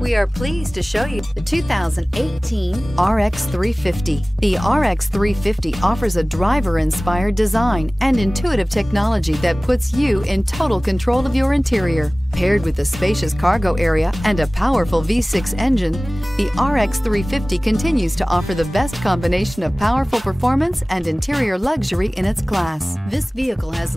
We are pleased to show you the 2018 RX 350. The RX 350 offers a driver-inspired design and intuitive technology that puts you in total control of your interior. Paired with a spacious cargo area and a powerful V6 engine, the RX 350 continues to offer the best combination of powerful performance and interior luxury in its class. This vehicle has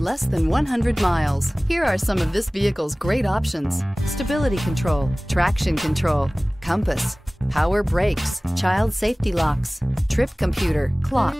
less than 100 miles. Here are some of this vehicle's great options. Stability control, traction control, compass, power brakes, child safety locks, trip computer, clock,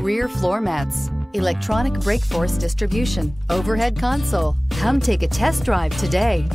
rear floor mats, electronic brake force distribution, overhead console. Come take a test drive today.